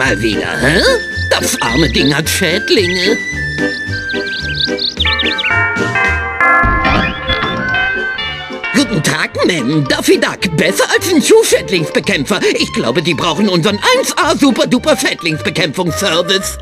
mal wieder, hä? Das arme Ding hat Schädlinge. Guten Tag, Ma'am. Daffy Duck. Besser als ein Schuhschädlingsbekämpfer. Ich glaube, die brauchen unseren 1A Super-Duper Schädlingsbekämpfungsservice.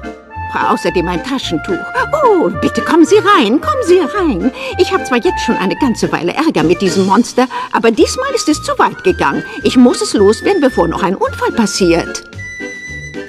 Außerdem ein Taschentuch. Oh, bitte kommen Sie rein, kommen Sie rein. Ich habe zwar jetzt schon eine ganze Weile Ärger mit diesem Monster, aber diesmal ist es zu weit gegangen. Ich muss es loswerden, bevor noch ein Unfall passiert.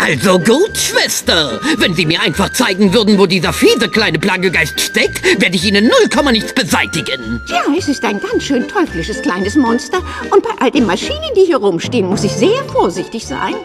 Also gut, Schwester. Wenn Sie mir einfach zeigen würden, wo dieser fiese kleine Plagegeist steckt, werde ich Ihnen null Komma nichts beseitigen. Ja, es ist ein ganz schön teuflisches kleines Monster. Und bei all den Maschinen, die hier rumstehen, muss ich sehr vorsichtig sein.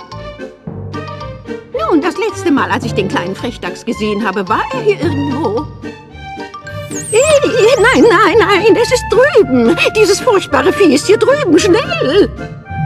Nun, das letzte Mal, als ich den kleinen Frechdachs gesehen habe, war er hier irgendwo. Äh, Nein, nein, nein, es ist drüben. Dieses furchtbare Vieh ist hier drüben. Schnell!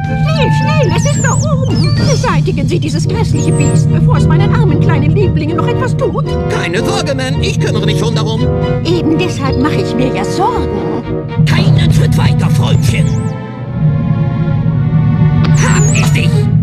Schnell, schnell, es ist da oben. Beseitigen Sie dieses grässliche Biest, bevor es meinen armen kleinen Lieblingen noch etwas tut. Keine Sorge, Ma'am. Ich kümmere mich schon darum. Eben deshalb mache ich mir ja Sorgen. Keinen Schritt weiter, Freundchen. Hab ich dich.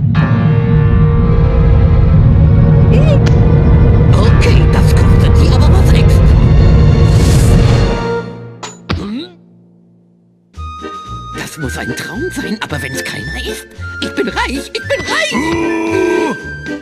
Das muss ein Traum sein, aber wenn es keiner ist. Ich bin reich, ich bin reich!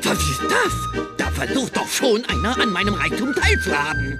Was ist das? Da versucht doch schon einer an meinem Reichtum teilzuhaben.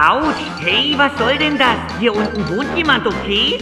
Autsch, hey, was soll denn das? Hier unten wohnt jemand, okay?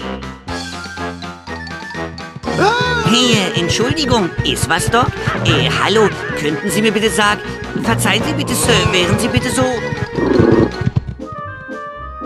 Hey, Entschuldigung, ist was dort? Äh, hallo, könnten Sie mir bitte sagen, verzeihen Sie bitte, Sir, wären Sie bitte so...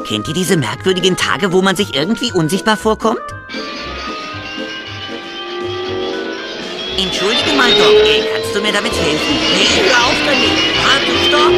Kennt ihr diese merkwürdigen Tage, wo man sich irgendwie unsichtbar vorkommt? Entschuldige mal, Doc, äh, kannst du mir damit helfen? Nee, hör auf damit! Warte, stopp!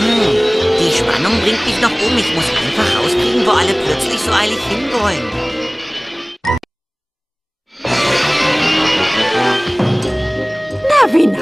Hm, die Spannung bringt mich noch um. Ich muss einfach rauskriegen, wo alle plötzlich so eilig hinwollen.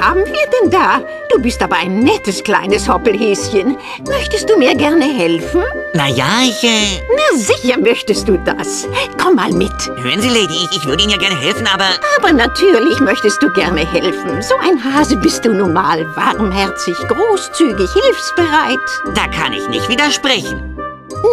Haben wir denn da? Du bist aber ein nettes kleines Hoppelhäschen. Möchtest du mir gerne helfen? Naja, ich, äh... Na sicher möchtest du das. Komm mal mit. Hören Sie, Lady, ich, ich würde Ihnen ja gerne helfen, aber... Aber natürlich möchtest du gerne helfen. So ein Hase bist du nun mal. Warmherzig, großzügig, hilfsbereit. Da kann ich nicht widersprechen.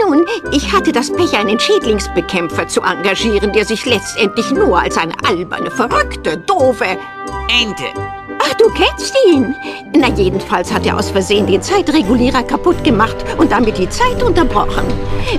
Nun, ich hatte das Pech, einen Schädlingsbekämpfer zu engagieren, der sich letztendlich nur als eine alberne, verrückte, doofe... Ente. Ach, du kennst ihn. Na, jedenfalls hat er aus Versehen den Zeitregulierer kaputt gemacht und damit die Zeit unterbrochen.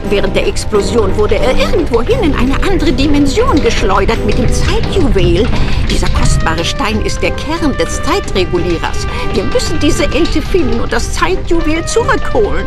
Während der Explosion wurde er irgendwohin in eine andere Dimension geschleudert mit dem Zeitjuwel. Dieser kostbare Stein ist der Kern des Zeitregulierers. Wir müssen diese Ente finden und das Zeitjuwel zurückholen.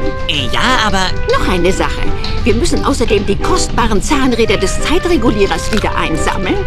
Ja, aber... Noch eine Sache. Wir müssen außerdem die kostbaren Zahnräder des Zeitregulierers wieder einsammeln.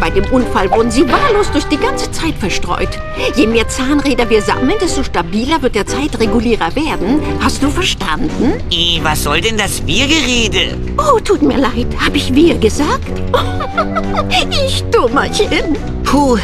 Bei dem Unfall wurden sie wahllos durch die ganze Zeit verstreut. Je mehr Zahnräder wir sammeln, desto stabiler wird der Zeitregulierer werden. Hast du verstanden? Äh, was soll denn das Wir-Gerede? Oh, tut mir leid. Habe ich wir gesagt? ich Dummerchen. Puh,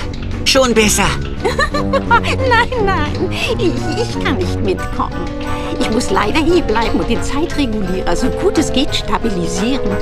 schon besser. Nein, nein, ich, ich kann nicht mitkommen. Ich muss leider hier bleiben und den Zeitregulierer so gut es geht stabilisieren.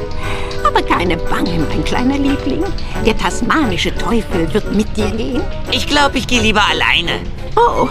Aber keine Bange, mein kleiner Liebling. Der tasmanische Teufel wird mit dir gehen. Ich glaube, ich gehe lieber alleine. Oh,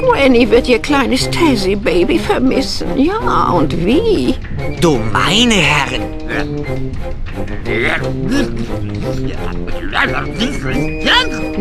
Granny wird ihr kleines Tassie-Baby vermissen. Ja, und wie? Du meine Herren.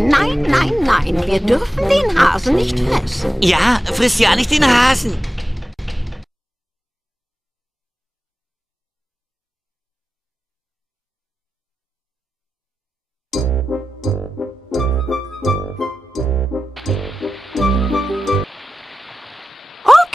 Nein, nein, nein, wir dürfen den Hasen nicht fressen. Ja, frisst ja nicht den Hasen.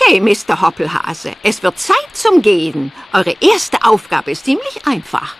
Okay, Mr. Hoppelhase, es wird Zeit zum Gehen. Eure erste Aufgabe ist ziemlich einfach.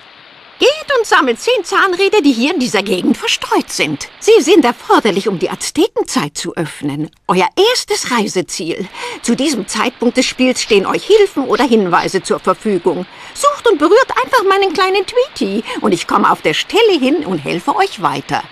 Geht und sammelt zehn Zahnräder, die hier in dieser Gegend verstreut sind. Sie sind erforderlich, um die Aztekenzeit zu öffnen. Euer erstes Reiseziel. Zu diesem Zeitpunkt des Spiels stehen euch Hilfen oder Hinweise zur Verfügung. Sucht und berührt einfach meinen kleinen Tweety und ich komme auf der Stelle hin und helfe euch weiter.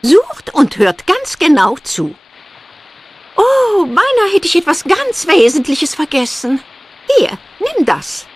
Sucht und hört ganz genau zu. Oh, beinahe hätte ich etwas ganz Wesentliches vergessen. Hier, nimm das.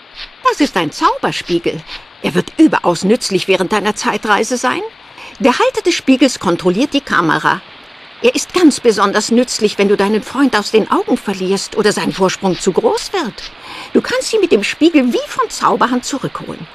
Das ist ein Zauberspiegel. Er wird überaus nützlich während deiner Zeitreise sein. Der Halter des Spiegels kontrolliert die Kamera. Er ist ganz besonders nützlich, wenn du deinen Freund aus den Augen verlierst oder sein Vorsprung zu groß wird. Du kannst ihn mit dem Spiegel wie von Zauberhand zurückholen.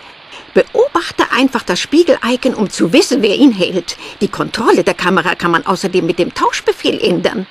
Beobachte einfach das Spiegel-Icon, um zu wissen, wer ihn hält. Die Kontrolle der Kamera kann man außerdem mit dem Tauschbefehl ändern.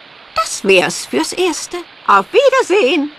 Das wär's fürs Erste. Auf Wiedersehen!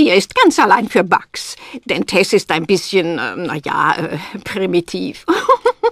Hier ist ganz allein für Bugs. Denn Tess ist ein bisschen, äh, naja, äh, primitiv.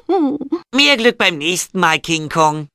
Mehr Glück beim nächsten Mal, King Kong.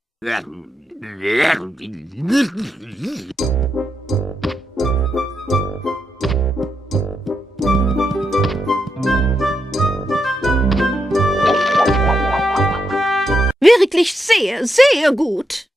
Wirklich sehr, sehr gut.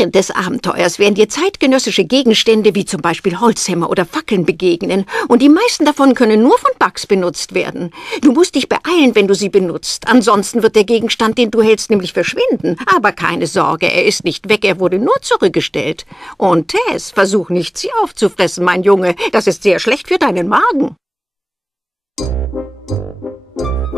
Während des Abenteuers werden dir zeitgenössische Gegenstände wie zum Beispiel Holzhämmer oder Fackeln begegnen und die meisten davon können nur von Bugs benutzt werden. Du musst dich beeilen, wenn du sie benutzt. Ansonsten wird der Gegenstand, den du hältst, nämlich verschwinden. Aber keine Sorge, er ist nicht weg, er wurde nur zurückgestellt. Und Tess, versuch nicht, sie aufzufressen, mein Junge. Das ist sehr schlecht für deinen Magen.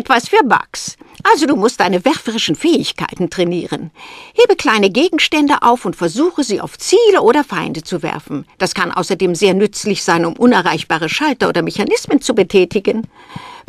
Etwas für Bugs. Also du musst deine werferischen Fähigkeiten trainieren. Hebe kleine Gegenstände auf und versuche sie auf Ziele oder Feinde zu werfen. Das kann außerdem sehr nützlich sein, um unerreichbare Schalter oder Mechanismen zu betätigen.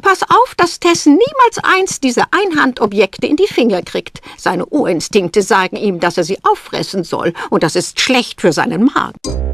Pass auf, dass Tess niemals eins dieser Einhandobjekte in die Finger kriegt. Seine Urinstinkte sagen ihm, dass er sie auffressen soll, und das ist schlecht für seinen Magen.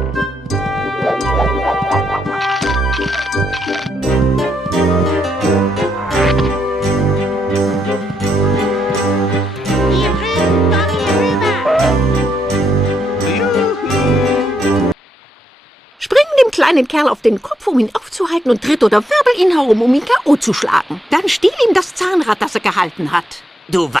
Dem kleinen Kerl auf den Kopf, um ihn aufzuhalten, und tritt oder wirbel ihn herum, um ihn K.O. zu schlagen. Dann stiehl ihm das Zahnrad, das er gehalten hat. Du wa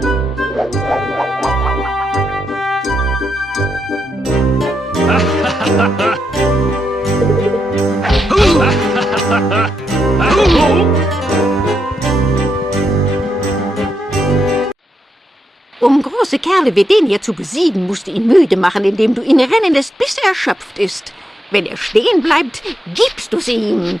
Gerade wir den hier zu besiegen, musst du ihn müde machen, indem du ihn rennen lässt, bis er erschöpft ist. Wenn er stehen bleibt, gibst du du's ihm.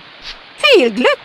Viel Glück!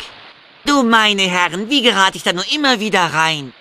Du meine Herren, wie gerate ich da nur immer wieder rein?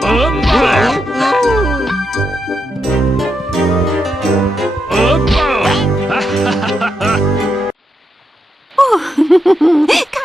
Um,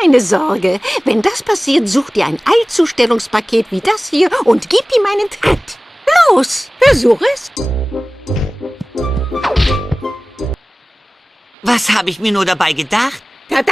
keine Sorge. Wenn das passiert, such dir ein Eilzustellungspaket wie das hier und gib ihm einen Tritt. Los, versuch es. Was habe ich mir nur dabei gedacht? Tada!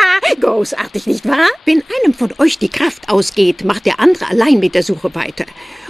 Großartig, nicht wahr? Wenn einem von euch die Kraft ausgeht, macht der andere allein mit der Suche weiter.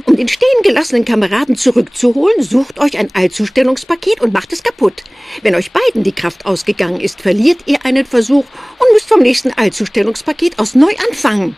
Um den stehen gelassenen Kameraden zurückzuholen, sucht euch ein Allzustellungspaket und macht es kaputt. Wenn euch beiden die Kraft ausgegangen ist, verliert ihr einen Versuch und müsst vom nächsten Allzustellungspaket aus neu anfangen.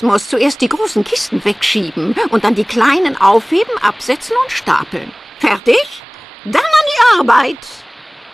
Muss zuerst die großen Kisten wegschieben und dann die kleinen aufheben, absetzen und stapeln. Fertig? Dann an die Arbeit.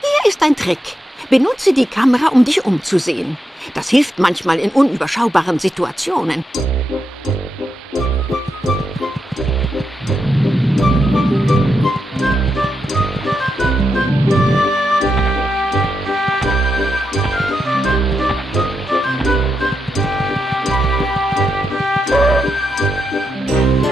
Hier ist ein Trick. Benutze die Kamera, um dich umzusehen. Das hilft manchmal in unüberschaubaren Situationen.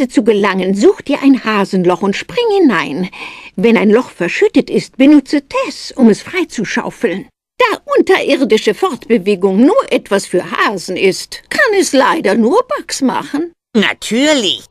Erde zu gelangen, such dir ein Hasenloch und spring hinein. Wenn ein Loch verschüttet ist, benutze Tess, um es freizuschaufeln. Da unterirdische Fortbewegung nur etwas für Hasen ist, kann es leider nur Bugs machen. Natürlich.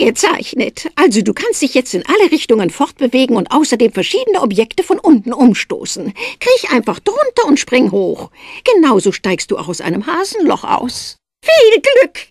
Ausgezeichnet. Also du kannst dich jetzt in alle Richtungen fortbewegen und außerdem verschiedene Objekte von unten umstoßen. Kriech einfach drunter und spring hoch. Genauso steigst du auch aus einem Hasenloch aus. Viel Glück!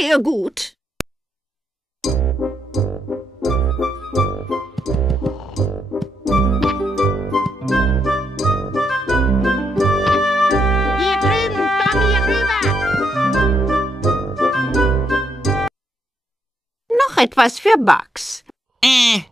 Sehr, gut. Hier drüben, komm hier rüber. Noch etwas für Bugs. Äh,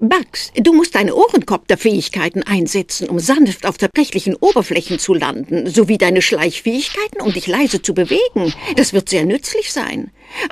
Bugs, du musst deine Ohrenkopterfähigkeiten einsetzen, um sanft auf zerbrechlichen Oberflächen zu landen, sowie deine Schleichfähigkeiten, um dich leise zu bewegen. Das wird sehr nützlich sein.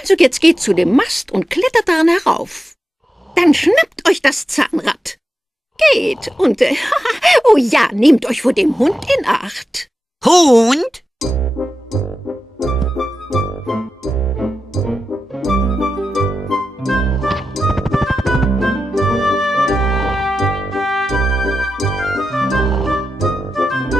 Also jetzt geht zu dem Mast und klettert daran herauf. Dann schnappt euch das Zahnrad. Geht und, äh, oh ja, nehmt euch vor dem Hund in Acht. Hund?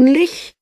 tunlich?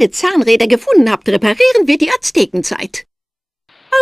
Alle Zahnräder gefunden habt, reparieren wir die Aztekenzeit.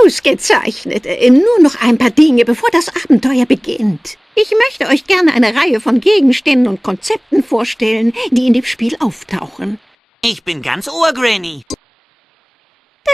Ausgezeichnet. Äh, Nur noch ein paar Dinge, bevor das Abenteuer beginnt. Ich möchte euch gerne eine Reihe von Gegenständen und Konzepten vorstellen, die in dem Spiel auftauchen. Ich bin ganz ohr, Granny.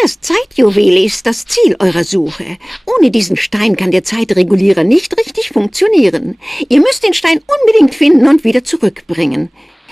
Das Zeitjuwel ist das Ziel eurer Suche. Ohne diesen Stein kann der Zeitregulierer nicht richtig funktionieren. Ihr müsst den Stein unbedingt finden und wieder zurückbringen.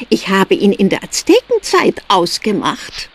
Ich habe ihn in der Aztekenzeit ausgemacht.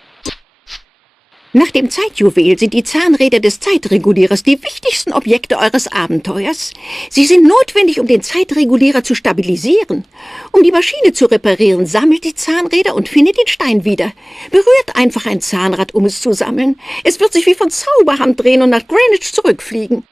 Nach dem Zeitjuwel sind die Zahnräder des Zeitregulierers die wichtigsten Objekte eures Abenteuers. Sie sind notwendig, um den Zeitregulierer zu stabilisieren. Um die Maschine zu reparieren, sammelt die Zahnräder und findet den Stein wieder. Berührt einfach ein Zahnrad, um es zu sammeln. Es wird sich wie von Zauberhand drehen und nach Greenwich zurückfliegen.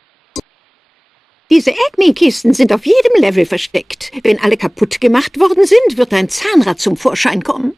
Diese Acme-Kisten sind auf jedem Level versteckt. Wenn alle kaputt gemacht worden sind, wird ein Zahnrad zum Vorschein kommen.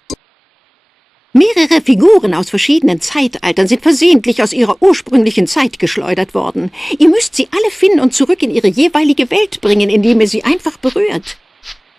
Mehrere Figuren aus verschiedenen Zeitaltern sind versehentlich aus ihrer ursprünglichen Zeit geschleudert worden. Ihr müsst sie alle finden und zurück in ihre jeweilige Welt bringen, indem ihr sie einfach berührt.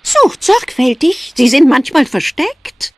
Sucht sorgfältig, sie sind manchmal versteckt.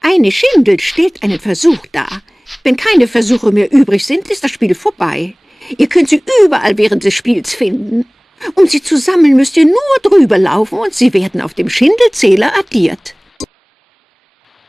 Eine Schindel stellt einen Versuch dar. Wenn keine Versuche mehr übrig sind, ist das Spiel vorbei. Ihr könnt sie überall während des Spiels finden. Um sie zu sammeln, müsst ihr nur drüber laufen und sie werden auf dem Schindelzähler addiert.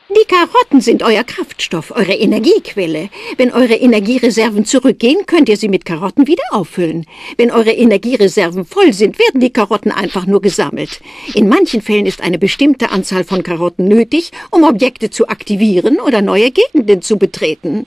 Die Karotten sind euer Kraftstoff, eure Energiequelle. Wenn eure Energiereserven zurückgehen, könnt ihr sie mit Karotten wieder auffüllen. Wenn eure Energiereserven voll sind, werden die Karotten einfach nur gesammelt. In manchen Fällen ist eine bestimmte Anzahl von Karotten nötig, um Objekte zu aktivieren oder neue Gegenden zu betreten.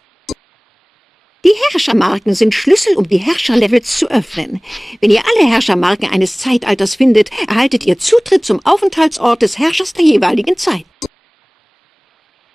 Die Herrschermarken sind Schlüssel, um die Herrscherlevels zu öffnen. Wenn ihr alle Herrschermarken eines Zeitalters findet, erhaltet ihr Zutritt zum Aufenthaltsort des Herrschers der jeweiligen Zeit.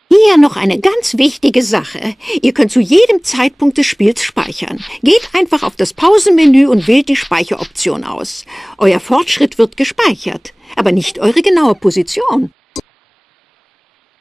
Hier noch eine ganz wichtige Sache. Ihr könnt zu jedem Zeitpunkt des Spiels speichern. Geht einfach auf das Pausenmenü und wählt die Speicheroption aus. Euer Fortschritt wird gespeichert, aber nicht eure genaue Position.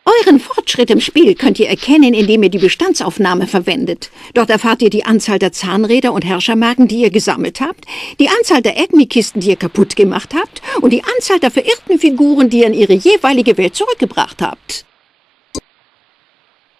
Euren Fortschritt im Spiel könnt ihr erkennen, indem ihr die Bestandsaufnahme verwendet. Dort erfahrt ihr die Anzahl der Zahnräder und Herrschermarken, die ihr gesammelt habt, die Anzahl der Acme-Kisten, die ihr kaputt gemacht habt und die Anzahl der verirrten Figuren, die ihr in ihre jeweilige Welt zurückgebracht habt.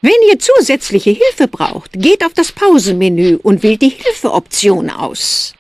Wenn ihr zusätzliche Hilfe braucht, geht auf das Pausenmenü und wählt die Hilfeoption aus.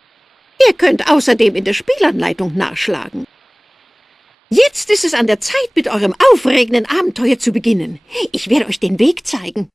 Ihr könnt außerdem in der Spielanleitung nachschlagen. Jetzt ist es an der Zeit, mit eurem aufregenden Abenteuer zu beginnen. Ich werde euch den Weg zeigen.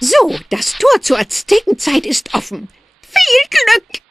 So, das Tor zur Aztekenzeit ist offen. Viel Glück!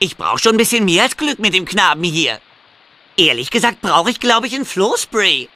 Ich brauche schon ein bisschen mehr als Glück mit dem Knaben hier. Ehrlich gesagt brauche ich, glaube ich, ein Flohspray.